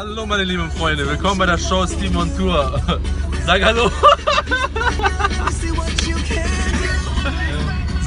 Hallo meine lieben Freunde, willkommen bei der Show Steam on Tour. Sag hallo.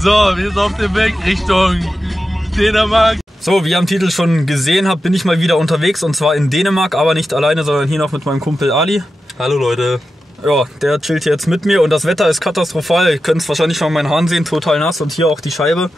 So, wir sind auf dem Weg Richtung Dänemark. So, wie ihr am Titel schon gesehen habt, bin ich mal wieder unterwegs und zwar in Dänemark, aber nicht alleine, sondern hier noch mit meinem Kumpel Ali. Hallo Leute. Ja, der chillt jetzt mit mir und das Wetter ist katastrophal. Ihr könnt es wahrscheinlich schon an meinen Haaren sehen, total nass und hier auch die Scheibe.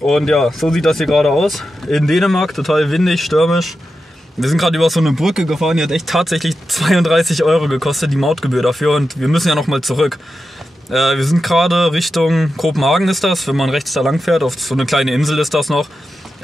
Und ja, so sieht das hier gerade aus. In Dänemark, total windig, stürmisch. Wir sind gerade über so eine Brücke gefahren, die hat echt tatsächlich 32 Euro gekostet, die Mautgebühr dafür und wir müssen ja nochmal zurück. Äh, wir sind gerade Richtung Kopenhagen ist das, wenn man rechts da lang fährt, auf so eine kleine Insel ist das noch.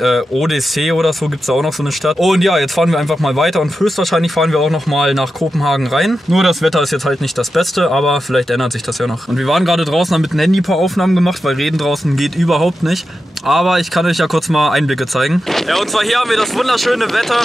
Äh, Odyssee oder so gibt es da auch noch so eine Stadt. Und ja, jetzt fahren wir einfach mal weiter und höchstwahrscheinlich fahren wir auch noch mal nach Kopenhagen rein. Nur das Wetter ist jetzt halt nicht das Beste, aber vielleicht ändert sich das ja noch. Und wir waren gerade draußen, haben mit dem Handy ein paar Aufnahmen gemacht, weil reden draußen geht überhaupt nicht. Aber ich kann euch ja kurz mal Einblicke zeigen. Ja, und zwar hier haben wir das wunderschöne Wetter.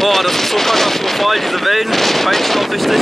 Boah, das ist so katastrophal, diese Wellen peitschen auch richtig.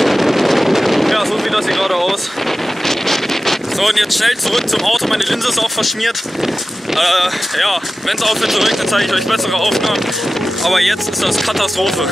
Ja, so sieht das hier gerade aus. So, und jetzt schnell zurück zum Auto. Meine Linse ist auch verschmiert. Äh, ja, wenn es aufhört zu regnen, zeige ich euch bessere Aufnahmen. Aber jetzt ist das Katastrophe.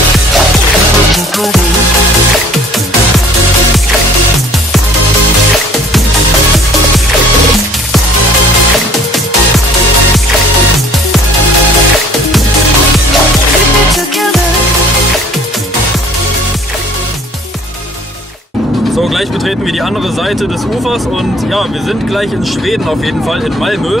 So, gleich betreten wir die andere Seite des Ufers und ja, wir sind gleich in Schweden auf jeden Fall, in Malmö.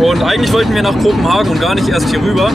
Und eigentlich wollten wir nach Kopenhagen und gar nicht erst hier rüber.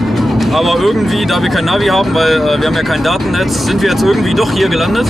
Aber irgendwie, da wir kein Navi haben, weil äh, wir haben ja kein Datennetz, sind wir jetzt irgendwie doch hier gelandet.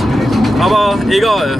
Aber egal,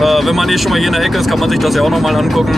äh, wenn man eh schon mal hier in der Ecke ist, kann man sich das ja auch nochmal angucken.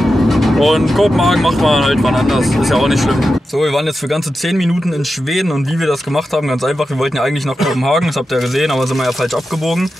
Und Kopenhagen macht man halt wann anders, ist ja auch nicht schlimm. So, wir waren jetzt für ganze 10 Minuten in Schweden und wie wir das gemacht haben, ganz einfach, wir wollten ja eigentlich nach Kopenhagen, das habt ihr ja gesehen, aber sind wir ja falsch abgebogen.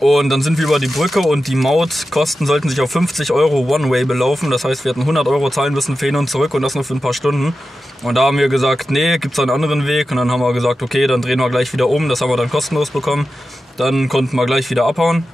Und dann sind wir über die Brücke und die Mautkosten sollten sich auf 50 Euro One-Way belaufen. Das heißt, wir hätten 100 Euro zahlen müssen für hin und zurück und das nur für ein paar Stunden. Und da haben wir gesagt, nee, gibt's einen anderen Weg. Und dann haben wir gesagt, okay, dann drehen wir gleich wieder um. Das haben wir dann kostenlos bekommen. Dann konnten wir gleich wieder abhauen.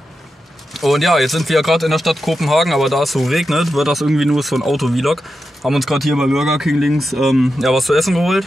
Und ja, jetzt sind wir ja gerade in der Stadt Kopenhagen, aber da es so regnet, wird das irgendwie nur so ein Auto-Vlog. Haben uns gerade hier bei Burger King links ähm, ja, was zu essen geholt.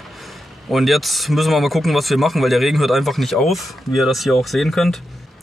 Und jetzt müssen wir mal gucken, was wir machen, weil der Regen hört einfach nicht auf, wie ihr das hier auch sehen könnt.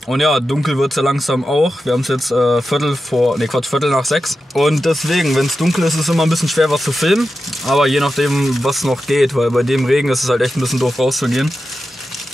Und ja, dunkel wird es ja langsam auch. Wir haben es jetzt äh, Viertel vor, nee Quatsch, Viertel nach sechs. Und deswegen, wenn es dunkel ist, ist es immer ein bisschen schwer was zu filmen. Aber je nachdem, was noch geht, weil bei dem Regen ist es halt echt ein bisschen doof rauszugehen.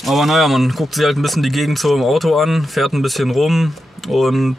Aber naja, man guckt sich halt ein bisschen die Gegend so im Auto an, fährt ein bisschen rum und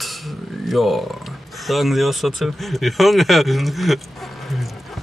ja, sagen Sie was dazu? Junge.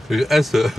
Ich esse.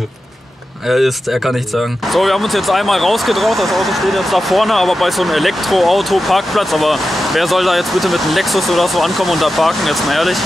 Er ist, er kann nichts sagen. So, wir haben uns jetzt einmal rausgetraut. Das Auto steht jetzt da vorne, aber bei so einem Elektroauto-Parkplatz. Aber wer soll da jetzt bitte mit einem Lexus oder so ankommen und da parken, jetzt mal ehrlich.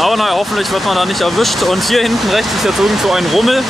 Aber naja, hoffentlich wird man da nicht erwischt. Und hier hinten rechts ist jetzt irgendwo ein Rummel.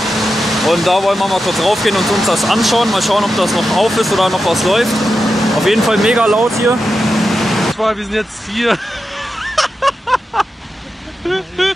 Und da wollen wir mal kurz raufgehen und uns das anschauen. Mal schauen, ob das noch auf ist oder noch was läuft. Auf jeden Fall mega laut hier. Wir sind jetzt hier.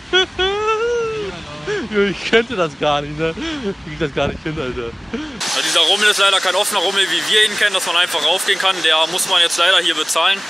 Ich könnte das gar nicht, ne? Ich krieg das gar nicht hin, Alter. Also dieser Rummel ist leider kein offener Rummel, wie wir ihn kennen, dass man einfach raufgehen kann. Der muss man jetzt leider hier bezahlen.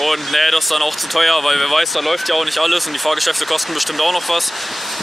Und nee, das ist dann auch zu teuer, weil wer weiß, da läuft ja auch nicht alles und die Fahrgeschäfte kosten bestimmt auch noch was.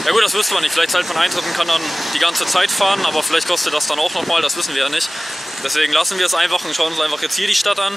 Ja gut, das wüsste man nicht. Vielleicht zahlt man Eintritt und kann dann die ganze Zeit fahren, aber vielleicht kostet das dann auch nochmal, das wissen wir ja nicht. Deswegen lassen wir es einfach und schauen uns einfach jetzt hier die Stadt an.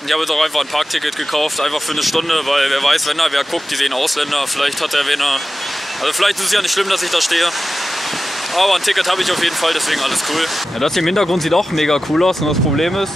Und ich habe jetzt auch einfach ein Parkticket gekauft, einfach für eine Stunde, weil wer weiß, wenn da wer guckt, die sehen Ausländer, vielleicht hat der wen. Also vielleicht ist es ja nicht schlimm, dass ich da stehe. Aber ein Ticket habe ich auf jeden Fall, deswegen alles cool. Ja, das hier im Hintergrund sieht auch mega cool aus. Nur das Problem ist,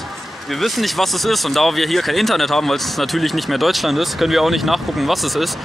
wir wissen nicht, was es ist. Und da wir hier kein Internet haben, weil es natürlich nicht mehr Deutschland ist, können wir auch nicht nachgucken, was es ist.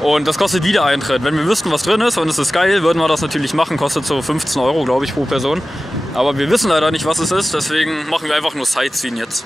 Und das kostet wieder Eintritt. Wenn wir wüssten, was drin ist und es ist geil, würden wir das natürlich machen. Kostet so 15 Euro, glaube ich, pro Person. Aber wir wissen leider nicht, was es ist. Deswegen machen wir einfach nur Sightseeing jetzt.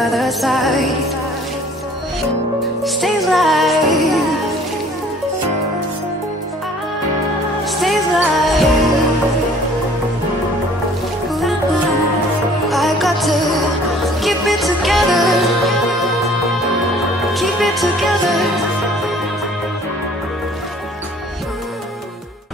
Other side. Stay alive. Stay alive. I got to keep it together. Keep it together.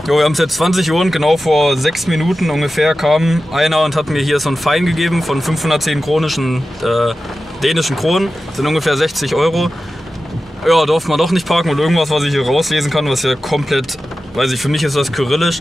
Jo, wir haben es jetzt 20 Uhr und genau vor sechs Minuten ungefähr kam einer und hat mir hier so ein Fein gegeben von 510 chronischen äh, dänischen Kronen. Das sind ungefähr 60 Euro. Ja, durfte man doch nicht parken und irgendwas, was ich hier rauslesen kann, was ja komplett, weiß ich, für mich ist das kyrillisch.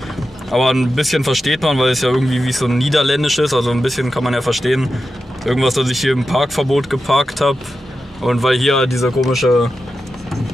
Aber ein bisschen versteht man, weil es ja irgendwie wie so niederländisch ist. Also ein bisschen kann man ja verstehen. Irgendwas, dass ich hier im Parkverbot geparkt habe. Und weil hier dieser komische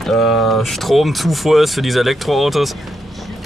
äh, Stromzufuhr ist für diese Elektroautos.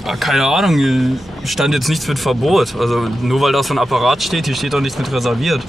Ah, keine Ahnung, stand jetzt nichts mit Verbot. Also nur weil da so ein Apparat steht, hier steht auch nichts mit reserviert.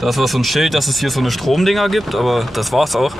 Da war so ein Schild, dass es hier so eine Stromdinger gibt, aber das war's auch.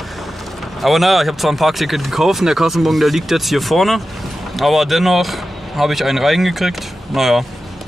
Aber naja, ich habe zwar ein Parkticket gekauft, der Kassenbon, der liegt jetzt hier vorne. Aber dennoch habe ich einen reingekriegt. Naja,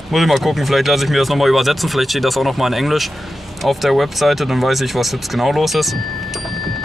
muss ich mal gucken, vielleicht lasse ich mir das nochmal übersetzen. Vielleicht steht das auch nochmal in Englisch auf der Webseite, dann weiß ich, was jetzt genau los ist.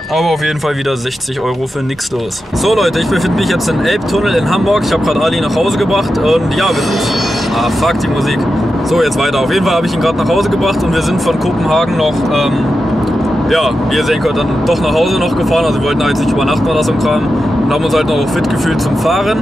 Aber auf jeden Fall wieder 60 Euro für nix los. So Leute, ich befinde mich jetzt im Elbtunnel in Hamburg. Ich habe gerade Ali nach Hause gebracht und ja, wir sind... Ah, fuck die Musik. So, jetzt weiter. Auf jeden Fall habe ich ihn gerade nach Hause gebracht und wir sind von Kopenhagen noch, ähm, ja, wie ihr sehen könnt, dann doch nach Hause noch gefahren. Also wir wollten halt nicht übernachten oder so ein Kram und haben uns halt noch fit gefühlt zum Fahren.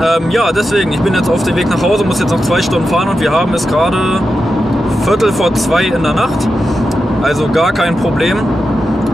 Ähm, ja, deswegen, ich bin jetzt auf dem Weg nach Hause, muss jetzt noch zwei Stunden fahren und wir haben es gerade Viertel vor zwei in der Nacht. Also gar kein Problem.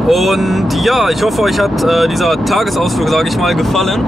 Und ja, ich hoffe, euch hat äh, dieser Tagesausflug, sage ich mal, gefallen.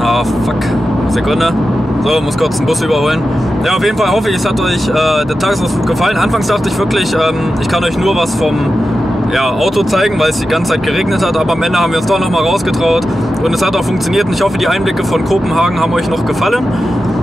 Ah, fuck. Sekunde. So, muss kurz den Bus überholen. Ja, auf jeden Fall hoffe ich, es hat euch äh, der Tagesausflug gefallen. Anfangs dachte ich wirklich, ähm, ich kann euch nur was vom ja, Auto zeigen, weil es die ganze Zeit geregnet hat. Aber am Ende haben wir uns doch nochmal rausgetraut. Und es hat auch funktioniert. Und ich hoffe, die Einblicke von Kopenhagen haben euch noch gefallen.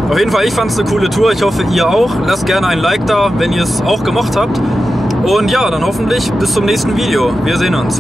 Auf jeden Fall, ich fand es eine coole Tour. Ich hoffe, ihr auch. Lasst gerne ein Like da, wenn ihr es auch gemacht habt. Und ja, dann hoffentlich bis zum nächsten Video. Wir sehen uns.